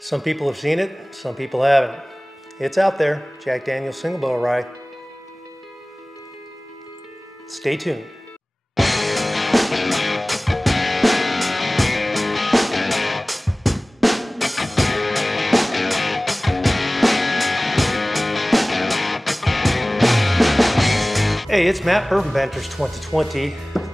Some people have seen it, some people haven't. It's out there, Jack Daniel's Single Barrel Rye. Stay tuned. Hey, it's Matt Bourbon Banters 2020.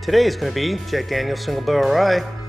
Today is going to be Jack Daniel's Single Barrel Rye.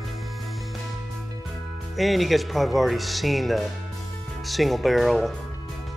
And you guys probably have already seen the single barrel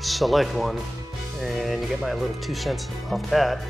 select one and you get my little two cents off that.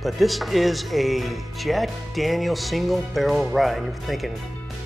But this is a Jack Daniel single barrel rye. And you're thinking,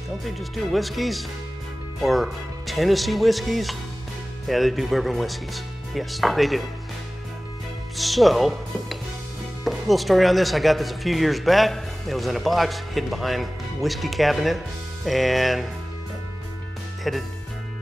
don't they just do whiskeys? Or Tennessee whiskeys? Yeah, they do bourbon whiskeys. Yes, they do. So, little story on this. I got this a few years back. It was in a box hidden behind whiskey cabinet and had to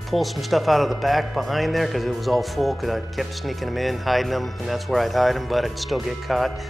pull some stuff out of the back behind there because it was all full because I kept sneaking them in, hiding them, and that's where I'd hide them, but I'd still get caught.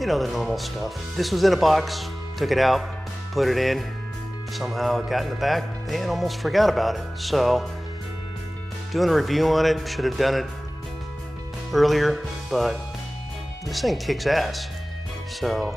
You know, the normal stuff. This was in a box, took it out, put it in. Somehow it got in the back and almost forgot about it. So doing a review on it, should have done it earlier, but this thing kicks ass. So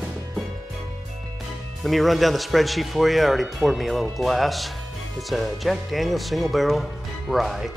let me run down the spreadsheet for you. I already poured me a little glass. It's a Jack Daniel's single barrel rye.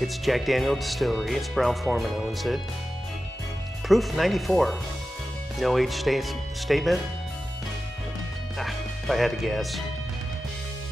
It's Jack Daniel Distillery. It's Brown Forman owns it. Proof 94. No age statement. Ah, if I had to guess,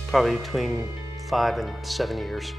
probably between five and seven years.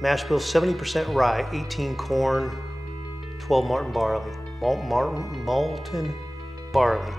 Mash bill 70% rye, 18 corn, 12 Martin barley. Malt, Martin, malton barley.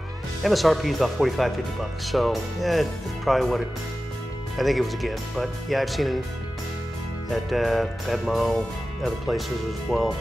MSRP is about 45, 50 bucks. So yeah, probably what it I think it was a gift, but yeah, I've seen it at uh, BevMo, other places as well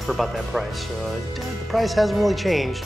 for about that price. Uh, the price hasn't really changed.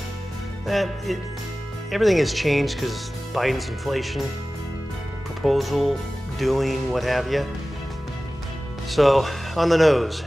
Eh, it, everything has changed because Biden's inflation proposal, doing, what have you. So on the nose,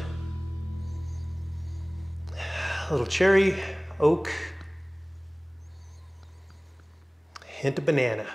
a little cherry, oak, hint of banana.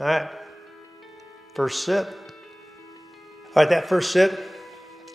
All right. First sip. All right, that first sip,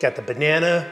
got the banana,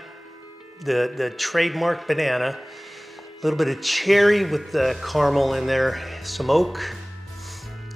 the, the trademark banana, a little bit of cherry with the caramel in there, some oak,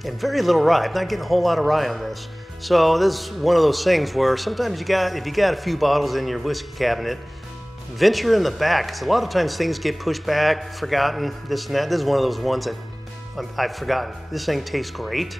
and very little rye. I'm not getting a whole lot of rye on this. So this is one of those things where sometimes you got, if you got a few bottles in your whiskey cabinet, venture in the back, because a lot of times things get pushed back, forgotten, this and that. This is one of those ones that I've forgotten. This thing tastes great.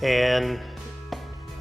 And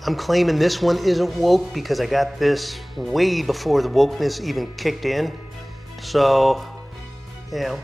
I'm claiming this one isn't woke because I got this way before the wokeness even kicked in. So, you know,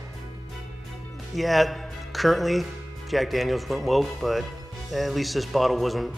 yeah, currently Jack Daniels went woke, but at least this bottle wasn't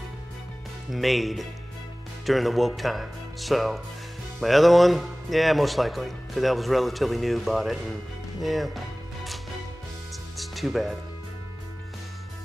made during the woke time. So, my other one, yeah, most likely, because that was relatively new, bought it, and yeah, it's, it's too bad.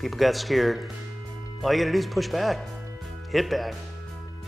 People got scared. All you gotta do is push back hit back,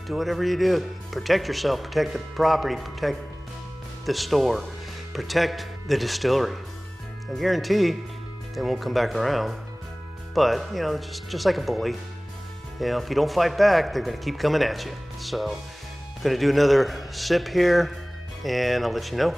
do whatever you do. Protect yourself, protect the property, protect the store, protect the distillery. I guarantee they won't come back around. But, you know, just, just like a bully, you know, if you don't fight back, they're gonna keep coming at you. So, I'm gonna do another sip here and I'll let you know. All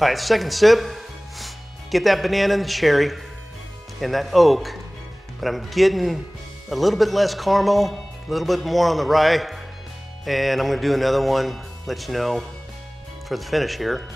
right, second sip, get that banana and the cherry and that oak, but I'm getting a little bit less caramel a little bit more on the rye, and I'm gonna do another one, let you know for the finish here.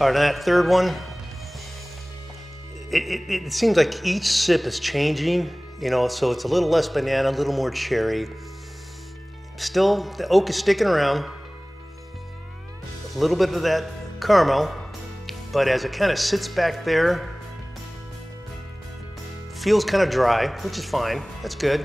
All right, on that third one, it, it, it, seems like each sip is changing, you know, so it's a little less banana, a little more cherry. Still, the oak is sticking around, a little bit of that caramel, but as it kind of sits back there, feels kind of dry, which is fine, that's good.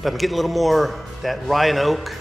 But I'm getting a little more that rye and oak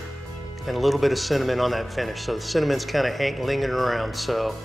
and a little bit of cinnamon on that finish. So the cinnamon's kind of hang, lingering around. So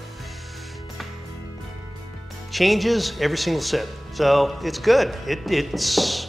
changes every single sip. So it's good. It, it's,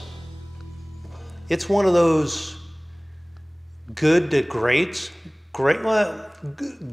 it's one of those good to greats. Great, well,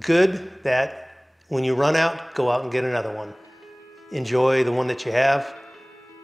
good that when you run out, go out and get another one. Enjoy the one that you have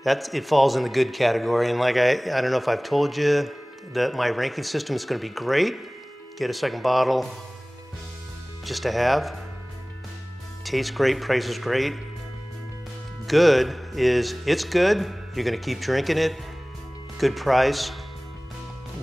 that's it falls in the good category. And like I, I don't know if I've told you that my ranking system is going to be great. Get a second bottle just to have. Tastes great, price is great. Good is it's good. You're going to keep drinking it. Good price,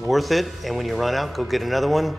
worth it. And when you run out, go get another one.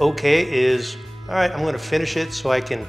Okay is all right. I'm going to finish it so I can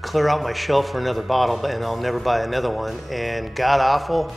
clear out my shelf for another bottle, and I'll never buy another one. And god awful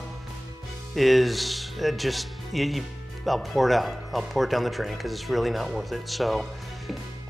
is uh, just you, you, I'll pour it out. I'll pour it down the drain because it's really not worth it. So,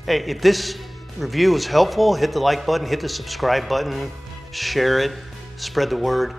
hey, if this review was helpful, hit the like button, hit the subscribe button, share it, spread the word.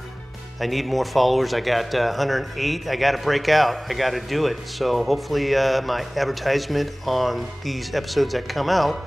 I need more followers. I got uh, 108. I got to break out. I got to do it. So hopefully uh, my advertisement on these episodes that come out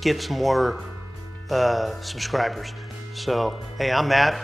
gets more uh, subscribers. So, hey, I'm Matt.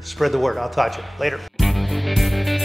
Spread the word. I'll talk to you later. Bye.